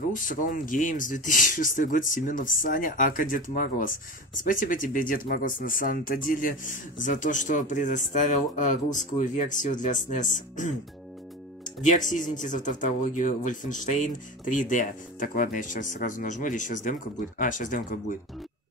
RusRom Games 2006 год Семенов Саня, aka Дед Мороз. Спасибо тебе, Дед Мороз, на самом-то деле, за то, что предоставил э, русскую версию для SNES. Версии, извините за тавтологию, Wolfenstein 3D. Так, ладно, я сейчас сразу нажму, или сейчас демка будет? А, сейчас демка будет.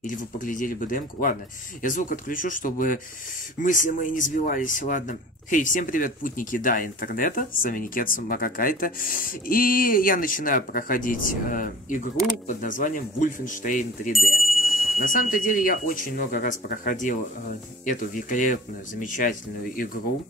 Или вы поглядели бы демку? Ладно, я звук отключу, чтобы мысли мои не сбивались. Ладно. Хей, всем привет, путники, да, интернета. С вами Никетсу Макакайта. И я начинаю проходить э, игру под названием Wolfenstein 3D. На самом-то деле я очень много раз проходил э, эту великолепную, замечательную игру,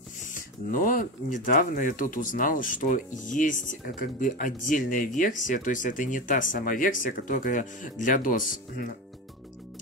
но недавно я тут узнал, что есть э, как бы отдельная версия, то есть это не та сама версия, которая для DOS.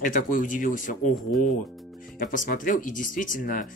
Я такой удивился, ого! Я посмотрел, и действительно,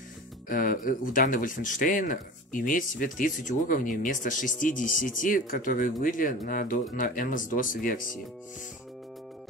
э, у данной Wolfenstein имеет себе 30 уровней вместо 60, которые были на, на MS-DOS версии.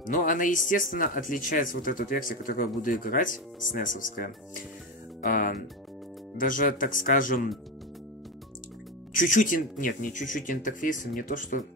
Но она, естественно, отличается вот эту версию, которую я буду играть, снесовская. А, даже, так скажем, чуть-чуть... Ин... Нет, не чуть-чуть интерфейсом, не то, что...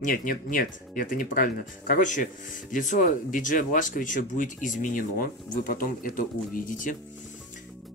Нет, нет, нет, это неправильно. Короче, лицо Биджея Блашковича будет изменено, вы потом это увидите.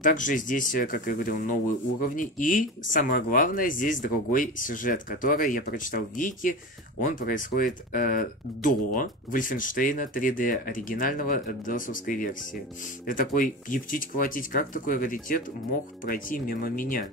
Также здесь, э, как я говорил, новые уровни. И самое главное, здесь другой сюжет, который я прочитал в Вики. Он происходит э, до Вольфенштейна 3D оригинального досовской версии. Я такой, ептить, хватить, как такой раритет мог пройти мимо меня?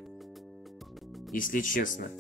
Если честно.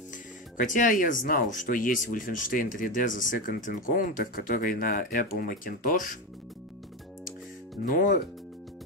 Хотя я знал, что есть Wolfenstein 3D The Second Encounter, который на Apple Macintosh, но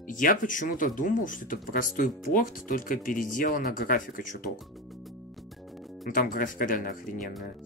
я почему-то думал, что это простой порт, только переделана графика чуток. Ну там графика реально охрененная.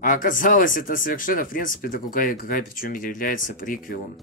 А оказалось, это совершенно, в принципе, другая игра, причем является приквелом.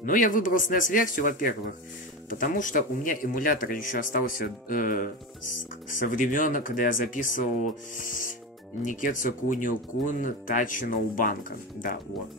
Но я выбрал SNES-версию, во-первых, потому что у меня эмулятор еще остался э, со времен, когда я записывал Никетсу Кунио Кун Тачи Ноубанка. Да, вот.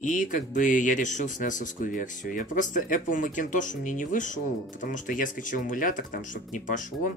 И как бы я решил SNES версию. Я просто Apple Macintosh у меня не вышел, потому что я скачал эмулятор, там что-то не пошло.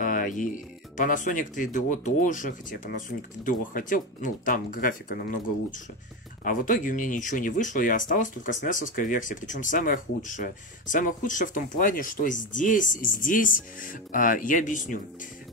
А, и Panasonic 3DO тоже, хотя Panasonic 3DO хотел, ну, там графика намного лучше. А в итоге у меня ничего не вышло, и осталась только SNES версия, причем самая худшая. Самая худшая в том плане, что здесь, здесь, а, я объясню,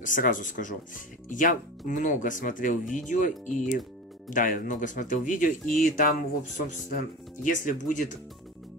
сразу скажу. Я много смотрел видео, и да, я много смотрел видео, и там, вот, собственно, если будет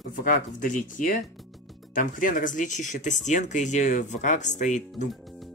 враг вдалеке, там хрен различишь, это стенка или враг стоит, ну,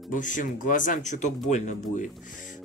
в общем, глазам чуток больно будет.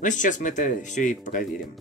Но сейчас мы это все и проверим.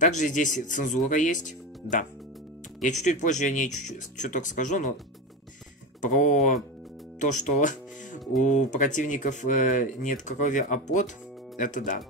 Также здесь цензура есть, да. Я чуть-чуть позже о ней чуток скажу, но про то, что у противников э, нет крови, а пот, это да.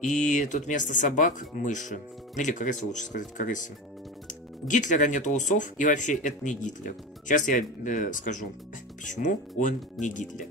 И тут вместо собак мыши. Или крысы, лучше сказать, крысы. У Гитлера нет усов, и вообще это не Гитлер. Сейчас я э, скажу, почему он не Гитлер.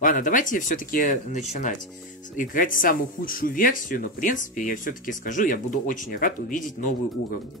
Ладно, давайте все-таки начинать. Играть самую худшую версию, но в принципе я все-таки скажу, я буду очень рад увидеть новые уровни.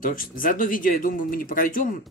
Так что за одно видео, я думаю, мы не пройдем.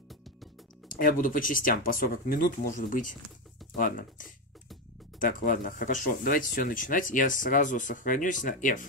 Я буду по частям, по 40 минут, может быть. Ладно. Так, ладно, хорошо. Давайте все начинать. Я сразу сохранюсь на F.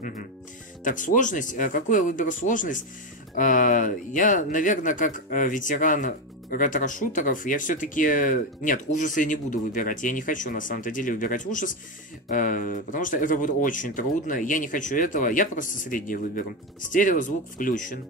Угу. Так, сложность. Э, какую я выберу сложность? Э, я, наверное, как э, ветеран ретро-шутеров, я все-таки... Нет, ужасы я не буду выбирать. Я не хочу, на самом-то деле, выбирать ужас, потому что это будет очень трудно. Я не хочу этого. Я просто средний выберу. Стереозвук включен.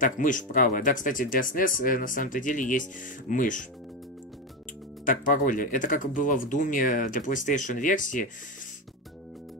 Так, мышь правая. Да, кстати, для SNES на самом-то деле есть мышь. Так, пароли. Это как было в Думе для PlayStation версии.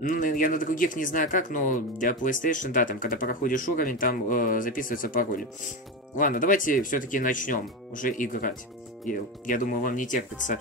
Ну, я на других не знаю как, но для PlayStation, да, там, когда проходишь уровень, там э, записывается пароль. Ладно, давайте все-таки начнем уже играть. Я, я думаю, вам не терпится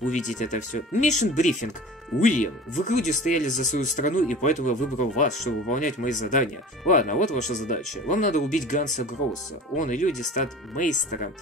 увидеть это все. Mission брифинг. Уильям, вы люди стояли за свою страну, и поэтому я выбрал вас, чтобы выполнять мои задания. Ладно, вот ваша задача. Вам надо убить Ганса Гросса. Он и люди стать мейстером.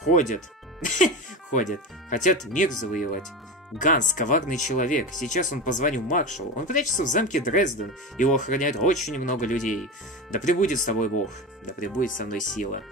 Ходят. Ходят. Хотят мир завоевать. Ганс – коварный человек. Сейчас он позвонил маршалу. Он прячется в замке Дрезден. Его охраняет очень много людей. Да пребудет с тобой Бог. Да пребудет со мной сила.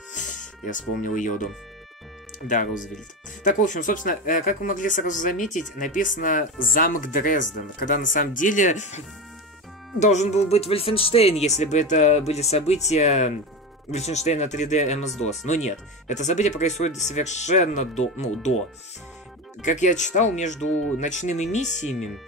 Я вспомнил Йоду. Да, Рузвельт. Так, в общем, собственно, э, как вы могли сразу заметить, написано «Замок Дрезден», когда на самом деле должен был быть Вольфенштейн, если бы это были события Вольфенштейна 3D MS-DOS. Но нет, это событие происходит совершенно до, ну, до. Как я читал, между ночными миссиями,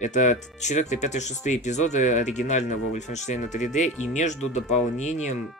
это 4, 5, 6 эпизоды оригинального Wolfenstein 3D, и между дополнением...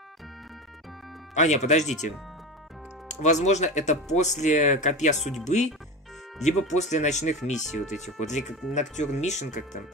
А, не, подождите. Возможно, это после Копья Судьбы, либо после ночных миссий вот этих вот, или как Nocturne Mission, как там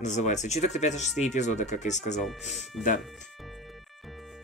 называется. 4, 5, 6 эпизода, как я и сказал. Да.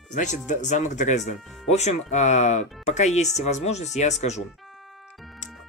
Значит, замок Дрезден. В общем, э, пока есть возможность, я скажу.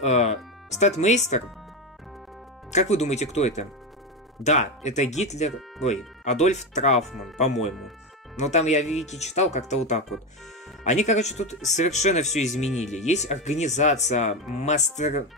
Э, Статмейстер, как вы думаете, кто это? Да, это Гитлер, ой, Адольф Трафман, по-моему. Но там я Вики читал как-то вот так вот. Они, короче, тут совершенно все изменили. Есть организация Мастер...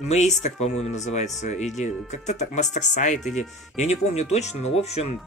Мейстер, по-моему, называется, или как-то так, Мастер Сайт, или... Я не помню точно, но, в общем,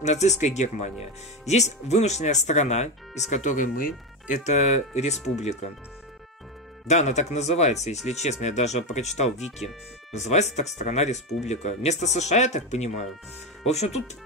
нацистская Германия. Здесь вымышленная страна, из которой мы, это республика. Да, она так называется, если честно, я даже прочитал Вики. Называется так страна-республика. Вместо США, я так понимаю. В общем, тут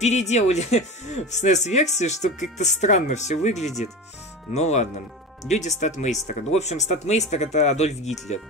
переделали в SNES-версию, что как-то странно все выглядит. Ну ладно. Люди статмейстера. Ну, в общем, статмейстер это Адольф Гитлер.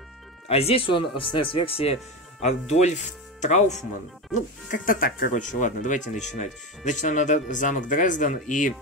А здесь он в SNES-версии Адольф Трауфман. Ну, как-то так, короче. Ладно, давайте начинать. Значит, нам надо замок Дрезден и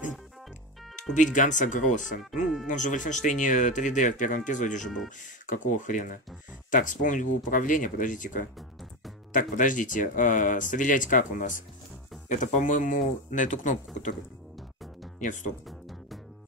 убить Ганса Гросса. Ну, он же в Вольфенштейне 3D в первом эпизоде же был. Какого хрена? Так, вспомнить бы управление, подождите-ка. Так, подождите. Э, стрелять как у нас? Это, по-моему, на эту кнопку, которую... Нет, стоп.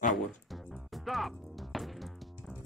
А, вот.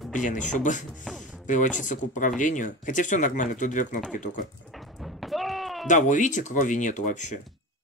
Блин, еще бы приучиться к управлению. Хотя все нормально, тут две кнопки только. Да, вы видите, крови нету вообще.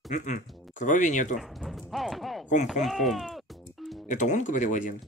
М-м, крови нету. Хом-хом-хом. Это он говорил один?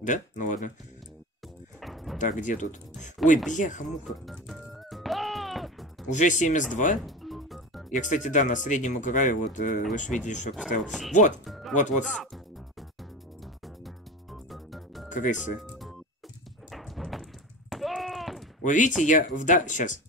Да? Ну ладно. Так, где тут? Ой, бляха-муха. Уже 72? Я, кстати, да, на среднем играю, вот, э, вы же видели, что я поставил. Вот! Вот, вот. Крысы. Вы видите, я вдаль... Сейчас.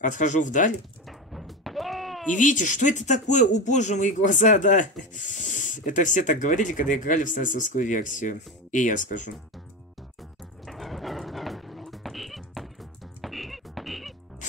Отхожу вдаль. И видите, что это такое? О, боже, мои глаза, да. Это все так говорили, когда играли в сенсовскую версию. И я скажу.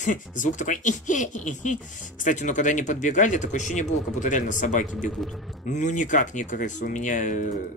Звук такой... Кстати, ну когда они подбегали, такое ощущение было, как будто реально собаки бегут. Ну никак не крысы. У меня э,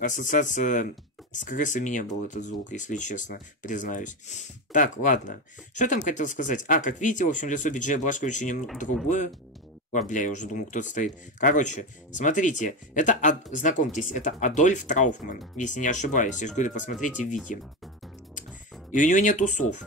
ассоциация с крысами не был этот звук, если честно, признаюсь. Так, ладно. Что я там хотел сказать? А, как видите, в общем, лицо Биджея Блашковича немного другое. А, бля, я уже думал, кто-то стоит. Короче, смотрите, это, Ад... знакомьтесь, это Адольф Трауфман, если не ошибаюсь. Я же говорю, посмотрите Вики. И у него нет усов.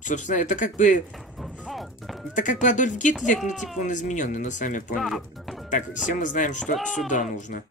Собственно, это как бы... Это как бы Адольф Гитлер, ну, типа, он измененный, но сами поняли. Так, все мы знаем, что сюда нужно.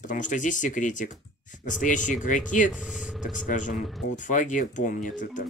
Потому что здесь секретик. Настоящие игроки, так скажем, олдфаги помнят это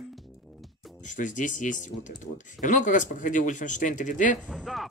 что здесь есть вот это вот. Я много раз проходил Wolfenstein 3D,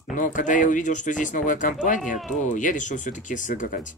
но когда я увидел, что здесь новая компания, то я решил все-таки сыграть.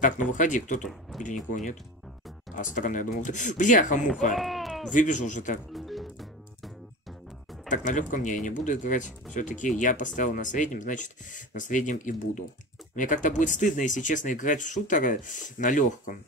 Так, ну выходи, кто тут? Или никого нет? А, странно, я думал, ты... Бляха-муха! Выбежал уже так. Так, на легком не, я не буду играть. Все-таки я поставил на среднем, значит, на среднем и буду. Мне как-то будет стыдно, если честно, играть в шутеры на легком.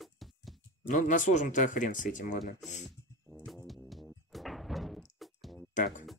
Но на сложном-то хрен с этим, ладно.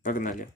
Погнали.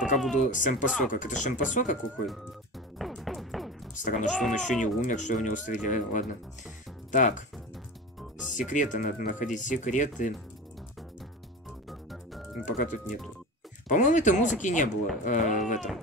Пока буду с МП-40. Это же МП-40 какой? Странно, что он еще не умер, что я в него стреляю. Ладно. Так. Секреты надо находить. Секреты. Ну, пока тут нету. По-моему, этой музыки не было э, в этом.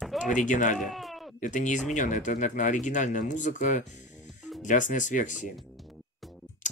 В оригинале. Это не измененная. Это, наверное, оригинальная музыка для SNES-версии.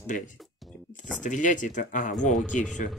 Блять. Стрелять это... А, во, окей, все.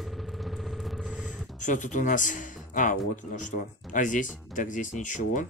Что тут у нас? А, вот, ну что. А здесь? Так, здесь ничего.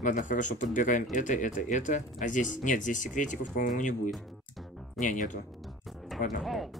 Ладно, хорошо, подбираем это, это, это. А здесь... Нет, здесь секретиков, по-моему, не будет. Не, нету. Ладно.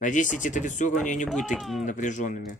Надеюсь, эти 30 уровня не будут такими напряженными.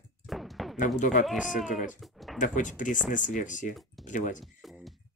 Я буду рад не сыграть. Да хоть при SNES версии. Плевать.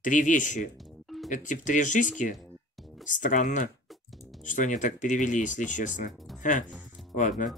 Три вещи. Это типа три жизни? Странно, что они так перевели, если честно. Ха, ладно.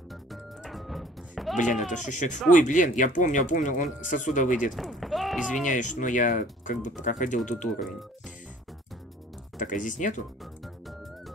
Блин, это ж еще... Ой, блин, я помню, я помню, он с отсюда выйдет. Извиняюсь, но я как бы проходил тут уровень. Так, а здесь нету?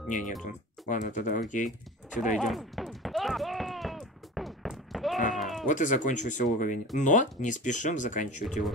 Не, нету. Ладно, тогда окей. Сюда идем. Ага, вот и закончился уровень. Но не спешим заканчивать его.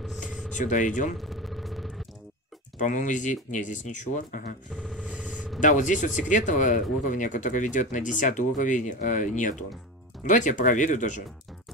Сюда идем. По-моему, здесь... Не, здесь ничего. Ага. Да, вот здесь вот секретного уровня, который ведет на 10 уровень, э, нету. Давайте я проверю даже.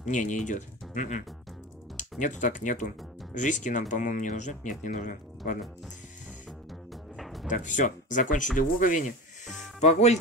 Не, не идет. М м-м. Нету так, нету. Жизни нам, по-моему, не нужны. Нет, не нужны. Ладно. Так, все. Закончили уровень. Пароль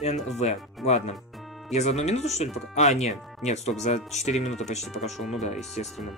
НВ. Ладно. Я за одну минуту, что ли, пока... А, нет. Нет, стоп, за 4 минуты почти прошел. Ну да, естественно.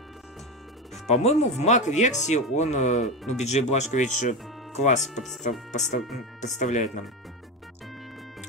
По-моему, в Mac версии он, э, ну, BJ Блашкович класс подстав... Подстав... подставляет нам.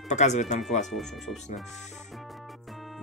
Показывает нам класс, в общем, собственно.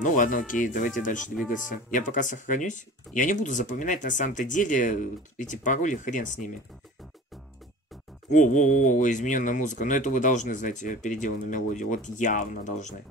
Ну ладно, окей, давайте дальше двигаться. Я пока сохранюсь. Я не буду запоминать на самом-то деле эти пароли, хрен с ними. О, о, о, измененная музыка. Но это вы должны знать э, переделанную мелодию. Вот явно должны.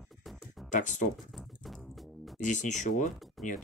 Так, стоп. Здесь ничего? Нет.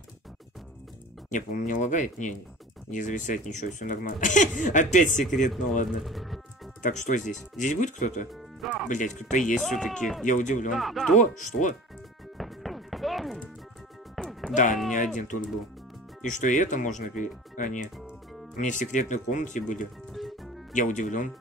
Не, по-моему, не лагает? Не, не зависает ничего, все нормально. Опять секрет, ну ладно. Так, что здесь? Здесь будет кто-то? Блять, кто-то есть все-таки. Я удивлен. Кто? Что? Да, не один тут был. И что, и это можно... А, нет. Мне в секретной комнате были. Я удивлен.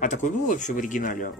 А такой был вообще в оригинале,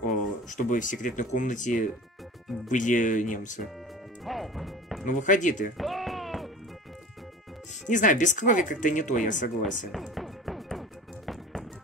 чтобы в секретной комнате были немцы? Ну выходи ты. Не знаю, без крови как-то не то, я согласен.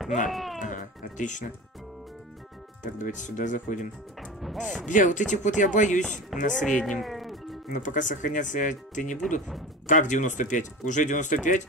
На, ага, отлично. Так, давайте сюда заходим. Бля, вот этих вот я боюсь на среднем. Но пока сохраняться я-то не буду. Как 95? Уже 95?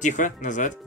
Тихо, назад.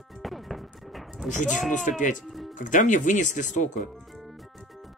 Уже 95. Когда мне вынесли столько?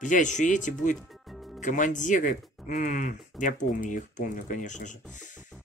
Бля, еще эти будут командиры. М -м, я помню их, помню, конечно же.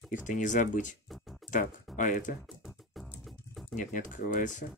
Их-то не забыть. Так, а это? Нет, не открывается.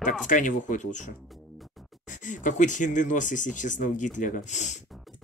Так, пускай они выходят лучше. Какой длинный нос, если честно, у Гитлера.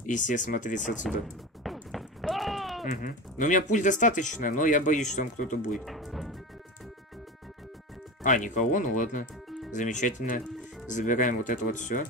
Если смотреть отсюда. Угу. Ну, у меня пуль достаточно, но я боюсь, что там кто-то будет. А, никого? Ну ладно. Замечательно. Забираем вот это вот все.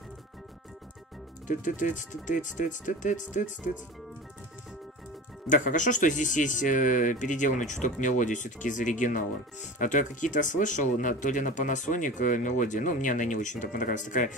Да, хорошо, что здесь есть э, переделанный чуток мелодии все-таки из оригинала. А то я какие-то слышал, на, то ли на Panasonic э, мелодия, ну, мне она не очень-то понравилась. Такая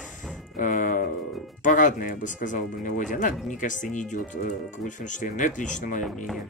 э, парадная, я бы сказал, бы, мелодия. Она, мне кажется, не идет э, к Wolfenstein, но это лично мое мнение.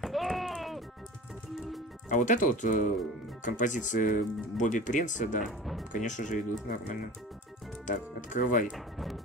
А вот это вот э, композиции Бобби Принца, да, конечно же, идут нормально. Так, открывай.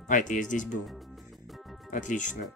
А, это я здесь был. Отлично.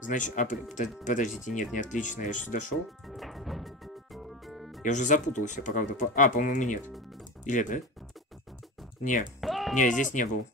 Значит, а, подождите, нет, не отлично, я сюда шел. Я уже запутался, правда. А, по-моему, нет. Или да? Не, не, здесь не был.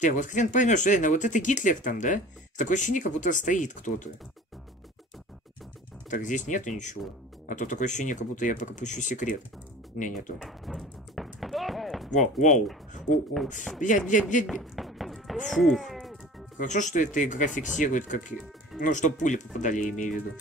Бля, вот хрен поймешь, реально, вот это Гитлер там, да? Такое ощущение, как будто стоит кто-то. Так, здесь нету ничего. А то такое ощущение, как будто я пропущу секрет. Не, нету. Во, вау. О, о. Блядь, блядь, блядь, блядь. Фух. Хорошо, что эта игра фиксирует, как... Ну, чтобы пули попадали, я имею в виду.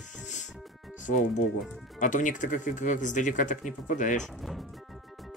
Слава богу. А то в некоторых играх издалека так не попадаешь.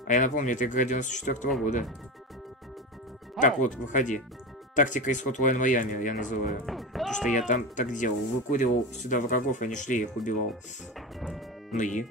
А я напомню, это игра 94 -го года. Так, вот, выходи. Тактика исход Лайн Майами я называю. Потому что я там так делал. Выкуривал сюда врагов, они шли, их убивал. Ну и?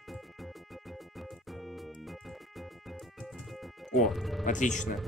О, отлично.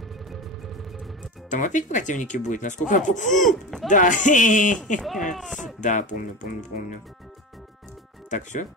Там опять противники будет, насколько я помню. Да. Да, помню, помню, помню. Так, все?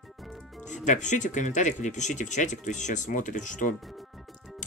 Да, пишите в комментариях или пишите в чате, кто сейчас смотрит, что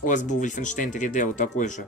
у вас был Wolfenstein 3D вот такой же.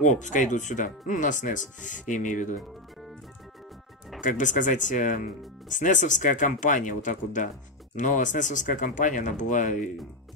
О, пускай идут сюда. Ну, на SNES, я имею в виду. Как бы сказать, э, SNESовская компания, вот так вот, да. Но SNESовская компания, она была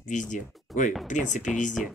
везде. Ой, в принципе, везде.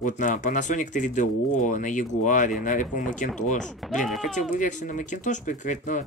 Вот на Panasonic 3DO, на Jaguar, на Apple Macintosh. Блин, я хотел бы версию на Macintosh прикрыть, но...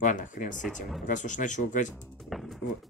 Ладно, хрен с этим. Раз уж начал играть...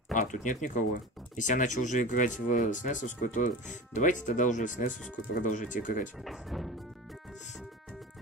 А, тут нет никого. Если я начал уже играть в снесовскую, то давайте тогда уже снесовскую продолжить играть.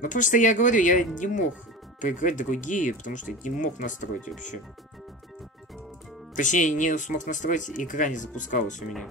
Ну просто я говорю, я не мог поиграть другие, потому что не мог настроить вообще. Точнее, не смог настроить, игра не запускалась у меня.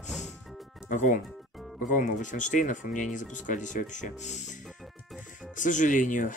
Ром. Рома Вольфенштейнов у меня не запускались вообще. К сожалению.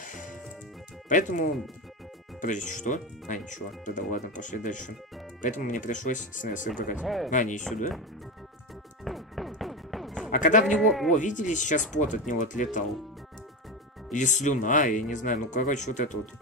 Поэтому... Подождите, что? А, ничего. Тогда ладно, пошли дальше. Поэтому мне пришлось с NES играть. А, не сюда. А когда в него... О, видели, сейчас пот от него отлетал. Или слюна, я не знаю. Ну, короче, вот эту вот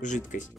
жидкость.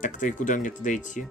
Так-то и куда мне туда идти?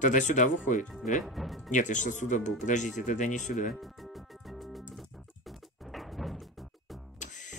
Тогда сюда выходит, да? Нет, я что сюда был. Подождите, тогда не сюда.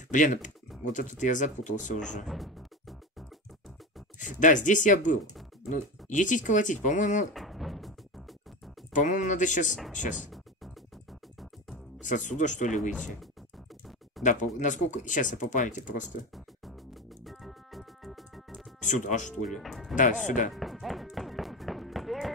Блин, вот этот я запутался уже. Да, здесь я был. Ну, етить колотить, по-моему... По-моему, надо сейчас... Сейчас. С отсюда, что ли, выйти? Да, по... насколько... Сейчас я по памяти просто... Сюда, что ли? Да, сюда.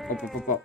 Опа, попал.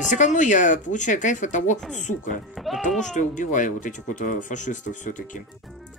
Все равно я получаю кайф от того, сука, от того, что я убиваю вот этих вот э, фашистов все-таки.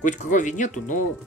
Хоть крови нету, но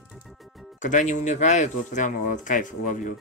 когда они умирают, вот прямо вот кайф ловлю.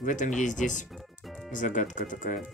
В этом есть здесь загадка такая.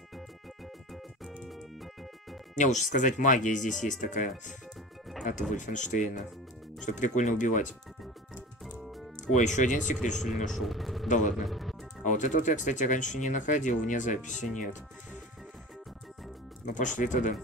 Не, лучше сказать, магия здесь есть такая от Вольфенштейна. Что прикольно убивать. Ой, еще один секрет, что ли, нашел? Да ладно. А вот этот я, кстати, раньше не находил, вне записи нет. Ну, пошли туда.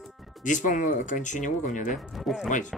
Здесь, по-моему, окончание уровня, да? Ух, мать.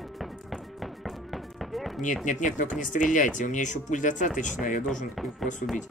Нет, нет, нет, только не стреляйте. У меня еще пуль достаточно, я должен их просто убить.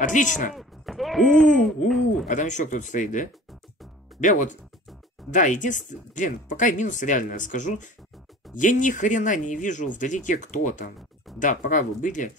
Отлично! У-у-у! А там еще кто-то стоит, да? Бля, вот... Да, единственное... Блин, пока минус реально скажу. Я ни хрена не вижу вдалеке, кто там. Да, правы были,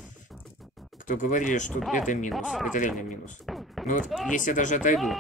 кто говорили, что это минус. Это реально минус. Ну вот, если я даже отойду.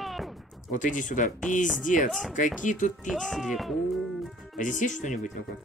Вот иди сюда. Пиздец. Какие тут пиксели. У -у -у. А здесь есть что-нибудь? Ну-ка.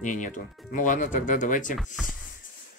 Не, нету. Ну ладно, тогда давайте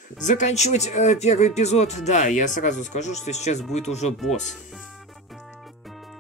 заканчивать э, первый эпизод. Да, я сразу скажу, что сейчас будет уже босс.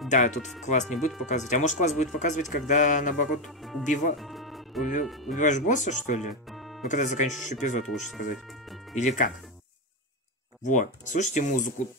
Да, тут класс не будет показывать. А может класс будет показывать, когда, наоборот, убива... Уби... убиваешь босса, что ли? Ну, когда заканчиваешь эпизод, лучше сказать. Или как? Вот, слышите музыку?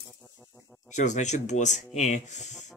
Все, значит, босс. Э.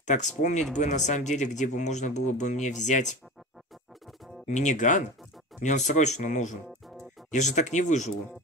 Так, вспомнить бы, на самом деле, где бы можно было бы мне взять миниган. Мне он срочно нужен. Я же так не выживу.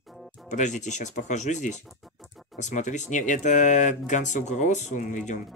Подождите, сейчас похожу здесь. Посмотрите. Не, это Гансу Гроссу мы идем.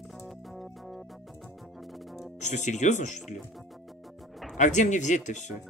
Что, серьезно, что ли? А где мне взять-то все?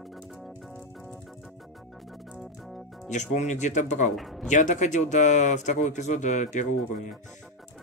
Я ж помню, где-то брал. Я доходил до второго эпизода первого уровня.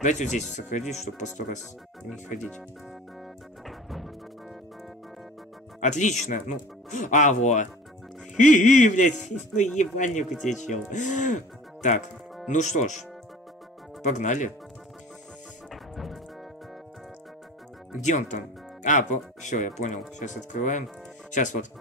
Давайте вот здесь сохранить, чтобы по сто раз не ходить. Отлично. Ну, а, вот. Хи-хи, блядь, ну ебальник у тебя, чел. Так, ну что ж, погнали. Где он там? А, по... все, я понял. Сейчас открываем. Сейчас вот.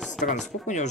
Странно, сколько у него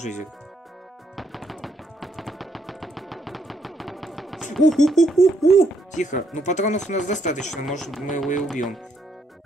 Тихо. Ну, патронов у нас достаточно. Может, мы его и убьем.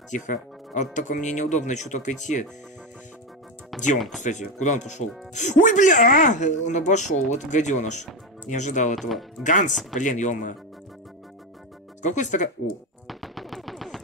Тихо. А вот только мне неудобно чуток идти. Где он, кстати? Куда он пошел? Ой, бля! А! Он обошел. Вот гаденыш. Не ожидал этого. Ганс! Блин, ё С какой стороны... О.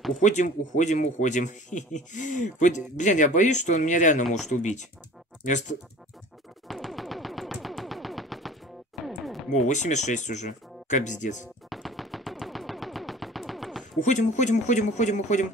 Уходим, уходим, уходим. Блин, я боюсь, что он меня реально может убить. Я. О, 86 уже. Капздец. Уходим, уходим, уходим, уходим, уходим.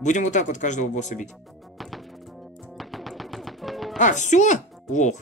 Будем вот так вот каждого босса бить. А, все? Лох.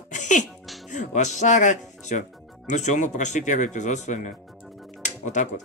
Лошара. Все. Ну все, мы прошли первый эпизод с вами. Вот так вот.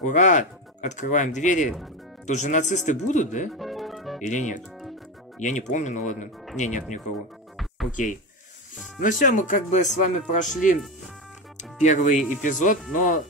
Ура! Открываем двери. Тут же нацисты будут, да? Или нет? Я не помню, но ладно. Не, нет никого. Окей. Ну все, мы как бы с вами прошли первый эпизод, но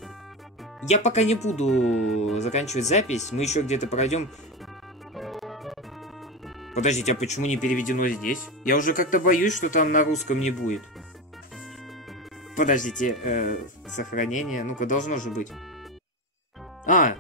я пока не буду заканчивать запись. Мы еще где-то пройдем Подождите, а почему не переведено здесь? Я уже как-то боюсь, что там на русском не будет. Подождите, э, сохранение. Ну-ка, должно же быть. А,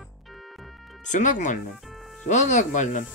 все нормально. Все нормально.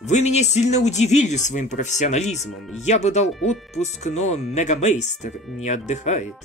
Вы меня сильно удивили своим профессионализмом. Я бы дал отпуск, но Мегамейстер не отдыхает.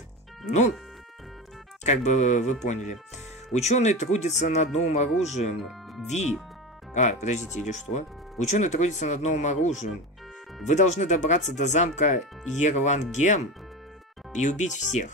Ну, как бы вы поняли. Ученые трудятся над новым оружием. Ви. А, подождите, или что? Ученые трудятся над новым оружием. Вы должны добраться до замка Ерлангем и убить всех.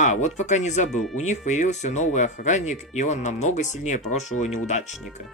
А, вот пока не забыл, у них появился новый охранник, и он намного сильнее прошлого неудачника.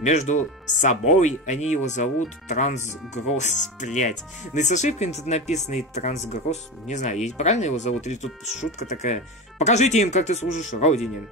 Между собой они его зовут Трансгросс, блять. Ну и с ошибкой тут написано Трансгросс, не знаю, есть правильно его зовут, или тут шутка такая. Покажите им, как ты служишь родине.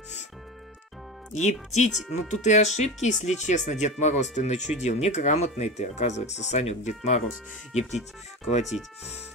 Ептить, ну тут и ошибки, если честно, Дед Мороз ты начудил. Неграмотный ты, оказывается, Саню, Дед Мороз, ептить, колотить.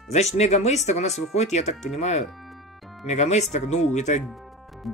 Значит, Мегамейстер у нас выходит, я так понимаю, Мегамейстер, ну, это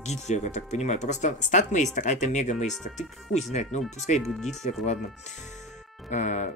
Гитлер, я так понимаю. Просто статмейстер, а это мегамейстер. Ты хуй знает, ну, пускай будет Гитлер, ладно. А...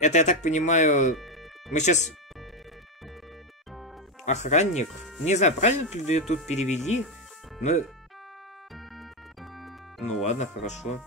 Это, я так понимаю, мы сейчас... Охранник. Не знаю, правильно ли тут перевели, но ну ладно, хорошо.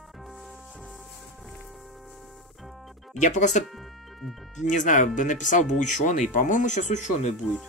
Я просто, не знаю, бы написал бы ученый. По-моему, сейчас ученый будет,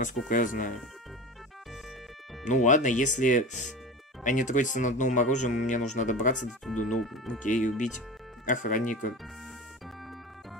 насколько я знаю. Ну ладно, если они трудятся над новым оружием, мне нужно добраться до туда, ну, окей, убить охранника.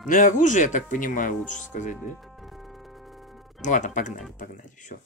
Ну и оружие, я так понимаю, лучше сказать, да? Ну ладно, погнали, погнали, все.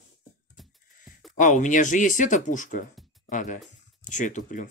А, у меня же есть эта пушка. А, да. Че я туплю?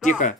Тихо.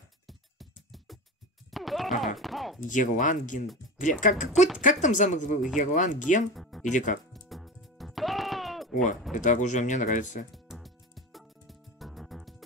Ага. Ерланген. Бля, как, какой, как там замок? Ерланген? Или как? О, это оружие мне нравится.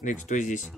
Ну и кто здесь?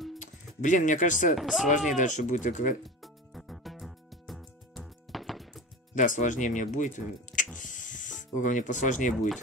Блин, мне кажется, сложнее дальше будет играть. Да, сложнее мне будет. Уровня посложнее будет.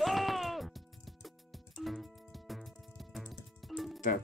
Так.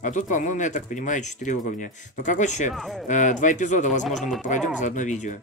А тут, по-моему, я так понимаю, 4 уровня. Ну, короче, э, два эпизода, возможно, мы пройдем за одно видео.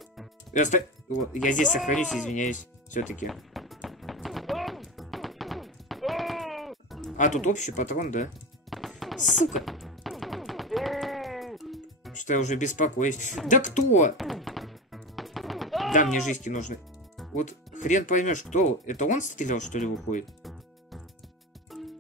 Я, ста... я здесь сохранюсь, извиняюсь, все-таки. А, тут общий патрон, да? Сука! Что я уже беспокоюсь. Да кто? Да, мне жизни нужны. Вот хрен поймешь, кто. Это он стрелял, что ли, выходит?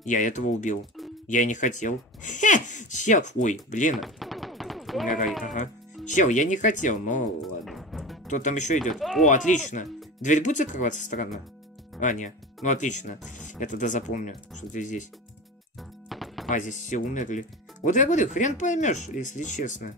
Я этого убил. Я не хотел. Хе! Чел! Ой, блин. Умирай, ага. Чел, я не хотел, но ладно. Кто там еще идет? О, отлично. Дверь будет закрываться странно? А, нет. Ну, отлично. Я тогда запомню, что ты здесь. А, здесь все умерли. Вот я говорю, хрен поймешь, если честно.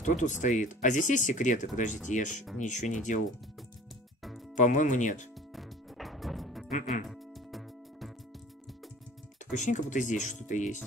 Кто тут стоит? А здесь есть секреты? Подождите, я ж ничего не делал. По-моему, нет. М м-м. -м. Такое ощущение, как будто здесь что-то есть.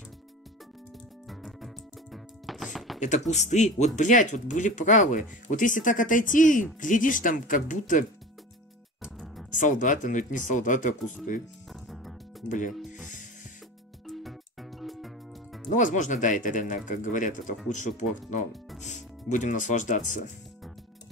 Это кусты. Вот, блядь, вот были правы. Вот если так отойти, глядишь, там как будто солдаты, но это не солдаты, а кусты. Блин. Ну, возможно, да, это реально, как говорят, это худший порт, но будем наслаждаться.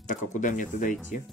Так, а куда мне туда идти?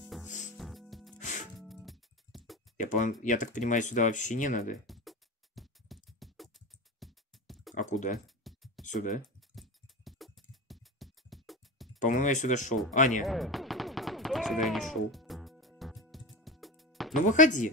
Я, я так понимаю, сюда вообще не надо. А куда? Сюда? По-моему, я сюда шел. А, нет. Сюда я не шел. Ну, выходи.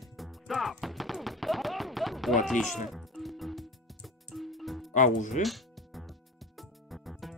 О, отлично. А, уже?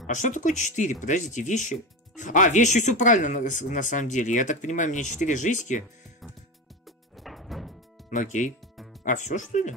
А что такое 4? Подождите, вещи... А, вещи все правильно на, на самом деле. Я так понимаю, у меня 4 жизни. Ну, окей. А, все что ли?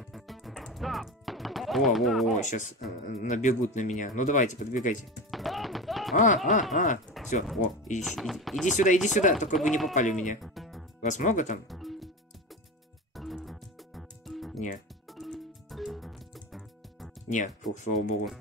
Во, во, во, сейчас э, набегут на меня. Ну давайте, подбегайте. А, а, а. Все, о, иди, иди, иди сюда, иди сюда. Только бы не попали в меня. Вас много там? Не, фух, слава богу.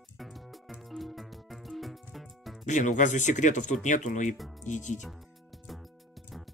Блин, ну газу секретов тут нету, ну и идите.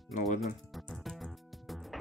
Ну ладно.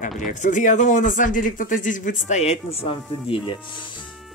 А, блин, кто-то, я думал, на самом деле кто-то здесь будет стоять на самом-то деле.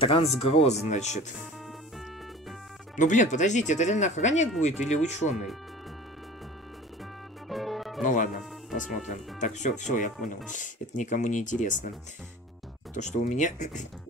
Трансгроз, значит. Ну, блин, подождите, это реально охранник будет или ученый? Ну ладно. Посмотрим. Так, все, все, я понял. Это никому не интересно. То, что у меня...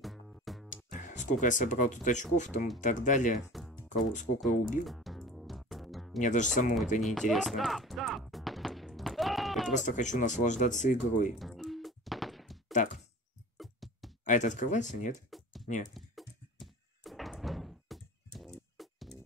сколько я собрал тут очков, там так далее. Кого, сколько я убил. Мне даже самому это не интересно. Я просто хочу наслаждаться игрой. Так. А это открывается? Нет? Нет.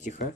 Тихо.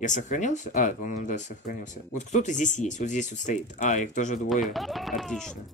Я сохранился? А, по-моему, да, сохранился. Вот кто-то здесь есть, вот здесь вот стоит. А, их тоже двое. Отлично.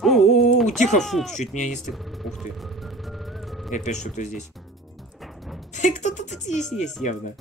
О, -о, -о, тихо, фу, чуть меня не стыд. Ух ты. И опять что-то здесь. Кто-то тут здесь есть явно.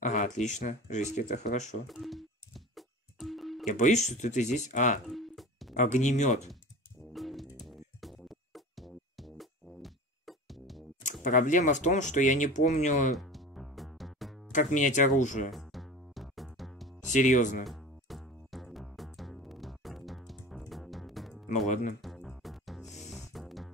Ага, отлично. Жизнь это хорошо. Я боюсь, что ты здесь... А, огнемет. Проблема в том, что я не помню, как менять оружие. Серьезно. Ну ладно.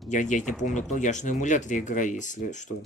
Я, я не помню, ну я ж на эмуляторе играю, если что.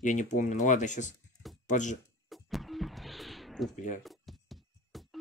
Я не помню. Ну ладно, сейчас подж... Ух, блядь.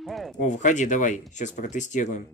О, выходи, давай. Сейчас протестируем.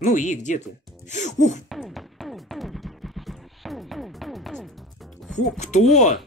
Ну и где ты? Ух! Фу, кто?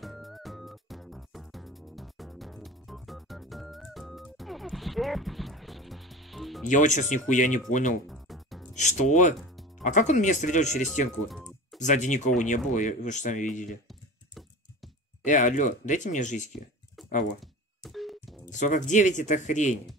Я вот сейчас нихуя не понял. Что? А как он меня стрелял через стенку? Сзади никого не было, вы же сами видели. Э, алло, дайте мне жизньки. А вот. 49 это хрень.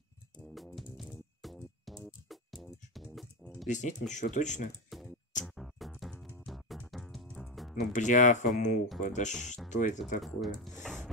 Здесь нет ничего точно. Ну, бляха-муха, да что это такое?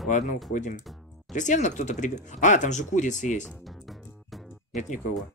Ладно, уходим. Сейчас явно кто-то прибег... А, там же курица есть. Нет никого.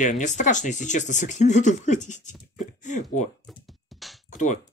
Бля, мне страшно, если честно, с огнеметом ходить. О, кто?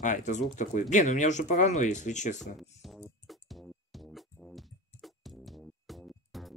А, это звук такой. Блин, у меня уже паранойя, если честно.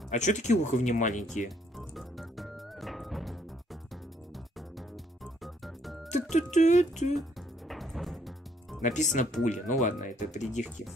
А чё такие уровни маленькие? Написано пули. Ну ладно, это придирки.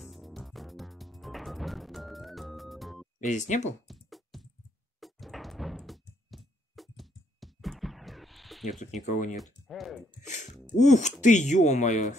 Я здесь не был? Нет, тут никого нет. Ух ты, ё-моё!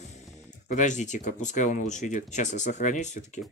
Подождите-ка, пускай он лучше идет. Сейчас я сохранюсь все-таки.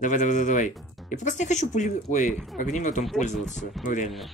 Давай, давай, давай, давай. Я просто не хочу пули... Ой, огнеметом пользоваться. Ну, реально.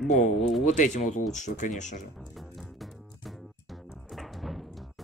Бо, вот этим вот лучше, конечно же.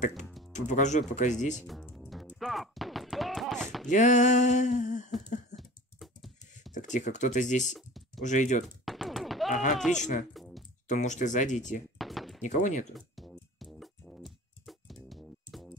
Так, покажу я пока здесь. Бля. Так, тихо, кто-то здесь уже идет. Ага, отлично. То может и идти. Никого нету.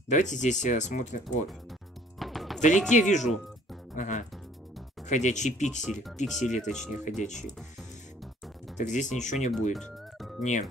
Давайте здесь э, смотрим. О, вдалеке вижу. Ага. Ходячие пиксели. Пиксели, точнее, ходячие. Так, здесь ничего не будет. Не.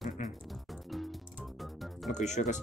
М-м. Ну-ка, еще раз.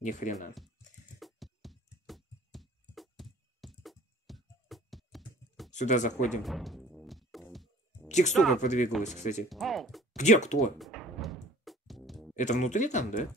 Ни хрена. Сюда заходим. Текстура подвигалась, кстати. Где кто? Это внутри там, да?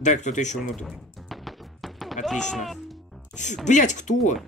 Да, кто-то еще внутри. Отлично. Блять, кто?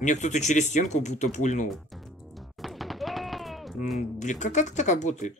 Мне кто-то через стенку будто пульнул. Блин, как, как это работает?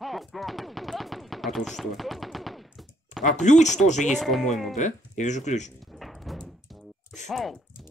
А тут что? А ключ тоже есть, по-моему, да? Я вижу ключ.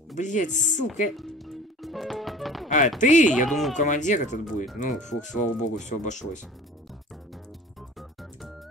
Блять, сука. А, ты? Я думал, командир этот будет. Ну, фух, слава богу, все обошлось.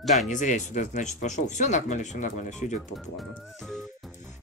Да, не зря я сюда, значит, пошел. Все нормально, все нормально, все идет по плану.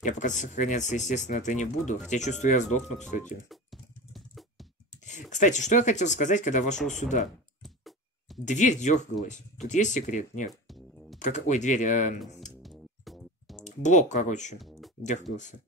Я пока сохраняться, естественно, это не буду. Хотя чувствую, я сдохну, кстати. Кстати, что я хотел сказать, когда вошел сюда? Дверь дергалась. Тут есть секрет? Нет. Как... Ой, дверь. Э... Блок, короче, дергался.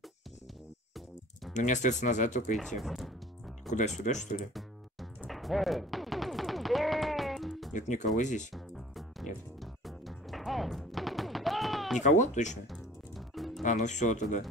Но мне остается назад только идти. Куда, сюда, что ли? Нет никого здесь? Нет. Никого? Точно? А, ну все, туда.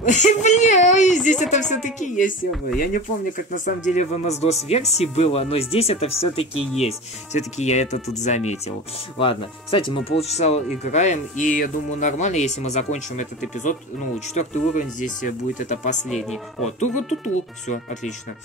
Бля, здесь это все-таки есть. Я не помню, как на самом деле в MS-DOS версии было, но здесь это все-таки есть. Все-таки я это тут заметил. Ладно. Кстати, мы полчаса играем, и я думаю, нормально, если мы закончим этот эпизод. Ну, четвертый уровень здесь будет это последний. О, ту-ту-ту. Все, отлично.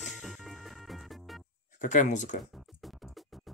Какая музыка?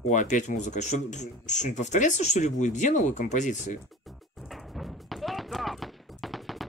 О, опять музыка. Что-нибудь повторяться, что ли, будет? Где новые композиции?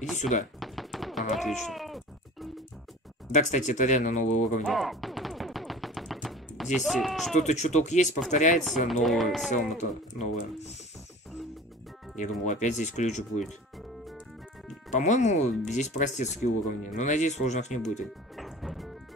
Иди сюда. Ага, отлично. Да, кстати, это реально новый уровень. Здесь что-то чуток есть, повторяется, но в целом это новое. Я думал, опять здесь ключ будет. По-моему, здесь простецкие уровни, но надеюсь, сложных не будет.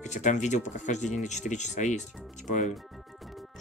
Хотя там видео прохождение на 4 часа есть. Типа,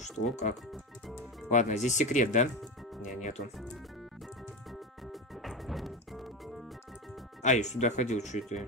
что, как? Ладно, здесь секрет, да? Не, нету. А, я сюда ходил, что это?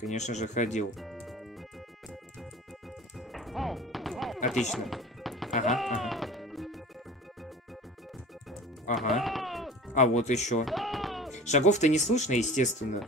Конечно же, ходил. Отлично. Ага, ага. Ага. А, вот еще. Шагов-то не слышно, естественно.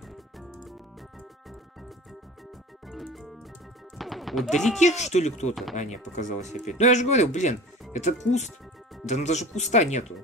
Вот далеки, что ли, кто-то? А, нет, показалось опять. Ну, я же говорил, блин, это куст. Да там даже куста нету.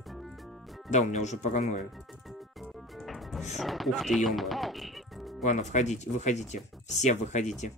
Да, у меня уже паранойя. Ух ты, ё Ладно, входите, выходите. Все выходите.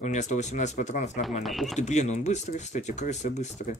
У меня 118 патронов, нормально. Ух ты, блин, он быстрый, кстати, крыса быстрая.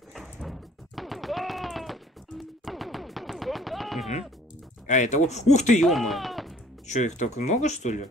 Угу. А, это... Ух ты, ё Че, их только много, что ли?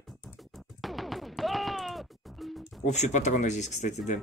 Общие патроны здесь, кстати, да.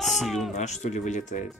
Слюна, что ли, вылетает?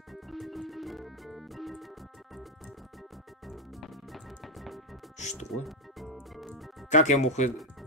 Как я мог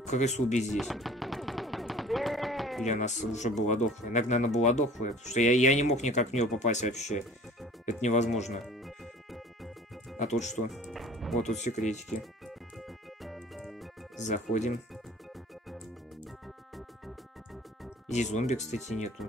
крысу убить здесь? Или она уже была дохлая? Иногда она была дохлая. Потому что я, я не мог никак в нее попасть вообще. Это невозможно. А тут что? Вот тут секретики. Заходим. Здесь зомби, кстати, нету.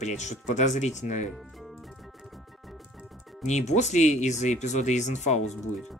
Блять, что-то подозрительное. Не босс ли из эпизода из Инфаус будет?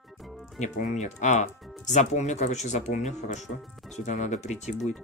Не, по-моему, нет. А, запомню, короче, запомню. Хорошо. Сюда надо прийти будет.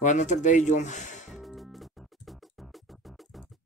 Ладно, тогда идем.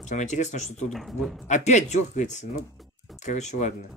Самое интересное, что тут опять дергается. Ну, короче, ладно.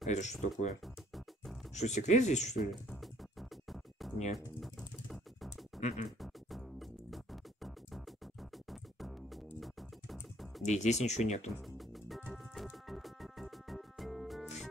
Это что такое? Что, секрет здесь, что ли? Не. М-м. Да и здесь ничего нету.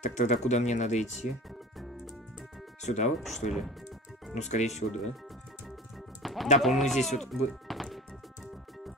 Так тогда куда мне надо идти? Сюда, что ли? Ну, скорее всего, да. Да, по-моему, здесь вот...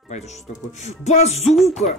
А это что такое? Базука!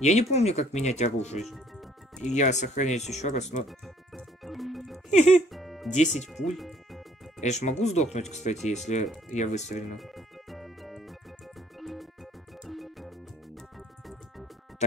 Я не помню, как менять оружие. Я сохраняюсь еще раз, но... 10 пуль. Я же могу сдохнуть, кстати, если я выстрелю.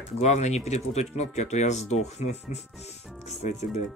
Так, главное не перепутать кнопки, а то я сдохну. Кстати, да.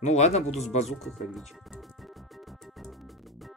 Ну ладно, буду с базукой ходить.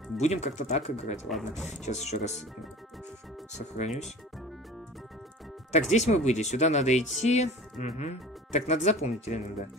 Будем как-то так играть. Ладно, сейчас еще раз сохранюсь. Так, здесь мы были. Сюда надо идти. Угу. Так, надо запомнить реально, да.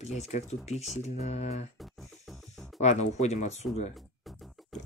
Блять, как тут пиксельно. Ладно, уходим отсюда.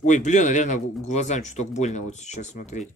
Ой, блин, реально глазам чуток больно вот сейчас смотреть.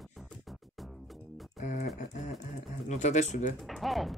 Ну тогда сюда. О.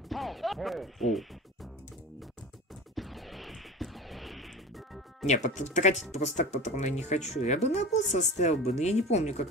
Не, тратить просто так патроны не хочу. Я бы на пол составил бы, но я не помню, как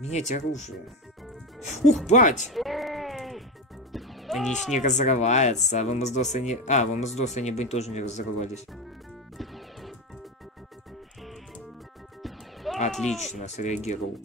менять оружие. Ух, бать! Они еще не разрываются, а в МСДОС они... А, в МСДОС они бы тоже не разрывались. Отлично, среагировал.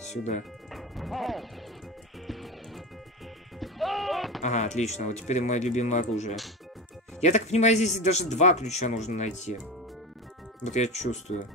Сюда. Ага, отлично. Вот теперь мое любимое оружие. Я так понимаю, здесь даже два ключа нужно найти. Вот я чувствую.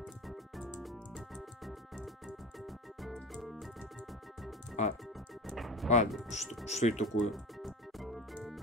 А. А, что, что это такое?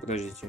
Подождите.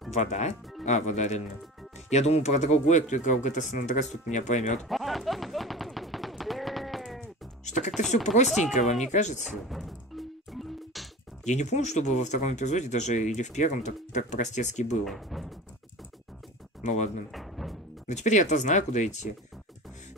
Вода? А, вода реально. Я думаю про другое, кто играл в GTA San Andreas, тут меня поймет. Что как-то все простенько, вам не кажется? Я не помню, чтобы во втором эпизоде даже или в первом так, так простецки было. Ну ладно. Но теперь я-то знаю, куда идти.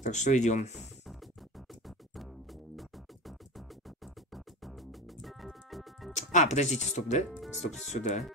Так что идем. А, подождите, стоп, да? Стоп, сюда.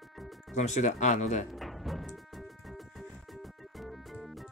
Потом сюда. А, ну да.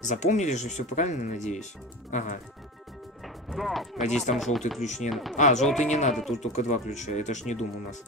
Запомнили же все правильно, надеюсь? Ага. Надеюсь, там желтый ключ не... А, желтый не надо, тут только два ключа. Это ж не дум у нас.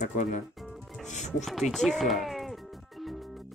Так, ладно. Ух ты, тихо.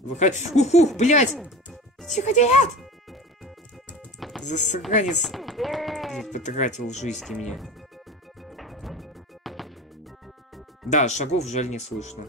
Выходи. Уху, блядь! Тихо, нет! Засранец. Потратил жизнь мне. Да, шагов жаль не слышно.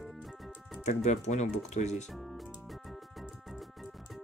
Так бы я понял бы, кто здесь.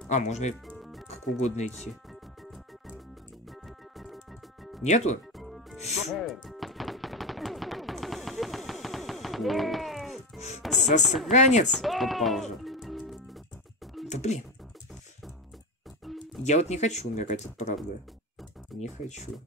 А, можно и как угодно идти. Нету? Засранец! Попал же. Да блин. Я вот не хочу умирать от правды. Не хочу.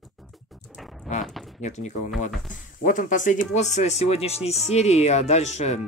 А, нету никого, ну ладно. Вот он, последний босс сегодняшней серии, а дальше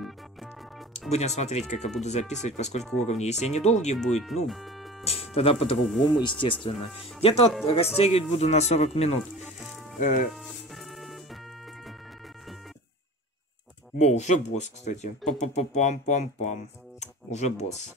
будем смотреть, как я буду записывать, поскольку уровни. Если они долгие будут, ну, тогда по-другому, естественно. Где-то растягивать буду на 40 минут. Э... Во, уже босс, кстати. Па-па-па-пам-пам-пам. Уже босс.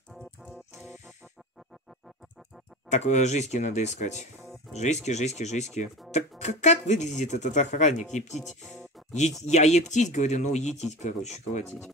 Так, э, жизньки надо искать. Жизньки, жизньки, жизньки. Так как выглядит этот охранник? Ептить. Е я ептить говорю, но етить, короче, колотить.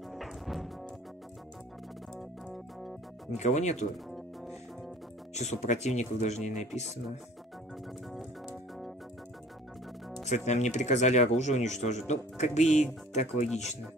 Никого нету. Число противников даже не написано. Кстати, нам не приказали оружие уничтожить. Ну, как бы и так логично.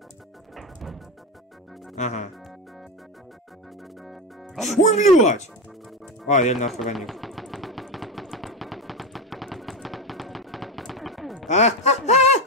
Ага. Ой, блядь! А, реально охранник. А, а, а!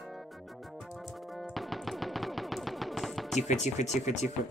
Тихо, тихо, тихо, тихо.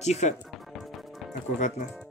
Тихо. Аккуратно.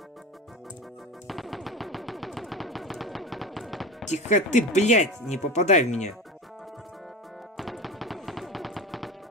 Тихо ты, блядь, не попадай в меня.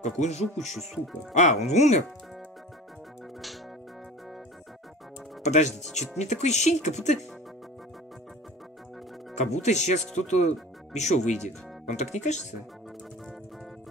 Какой он жукучий, сука. А, он умер? Подождите, что-то мне такое ощущение, как будто... Как будто сейчас кто-то еще выйдет. Вам так не кажется?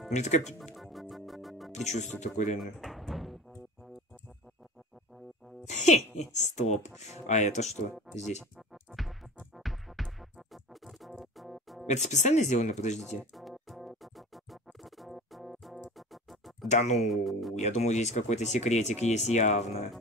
Мне такое предчувствие такое реально. Стоп. А это что здесь? Это специально сделано? Подождите. Да ну, я думаю, здесь какой-то секретик есть явно.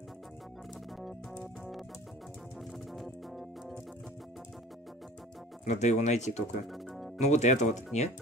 Надо его найти только. Ну вот это вот, нет?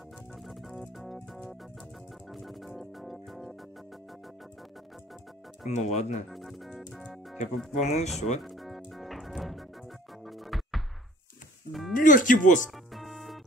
Ну ладно. Я, по-моему, все. Легкий босс!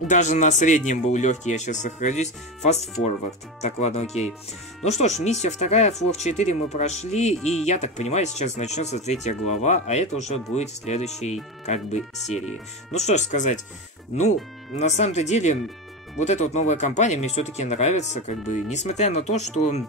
Даже на среднем был легкий, я сейчас сохранюсь. Fast forward. Так, ладно, окей. Ну что ж, миссия вторая, флор 4 мы прошли, и я так понимаю, сейчас начнется третья глава, а это уже будет в следующей, как бы, серии. Ну что ж сказать, ну, на самом-то деле, вот эта вот новая компания мне все-таки нравится, как бы, несмотря на то, что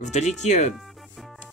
вдалеке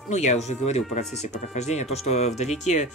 ну, я уже говорил в процессе прохождения, то, что вдалеке,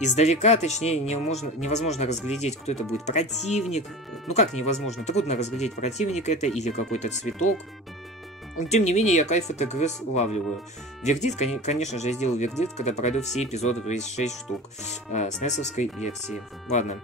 издалека, точнее, невозможно, невозможно разглядеть, кто это будет противник. Ну, как невозможно? Трудно разглядеть противника это или какой-то цветок. Но, тем не менее, я кайф от игры улавливаю. Вердит, конечно же, я сделал вердит, когда пройду все эпизоды, то есть 6 штук, э, с несовской версии. Ладно,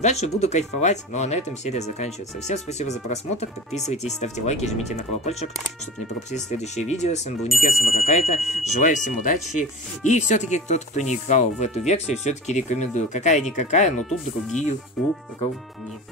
Дальше буду кайфовать, ну а на этом серия заканчивается. Всем спасибо за просмотр, подписывайтесь, ставьте лайки, жмите на колокольчик, чтобы не пропустить следующее видео. С вами был Никет Самаракайта, желаю всем удачи. И все-таки тот, кто не играл в эту версию, все-таки рекомендую. Какая-никакая, но тут другие у кого нет.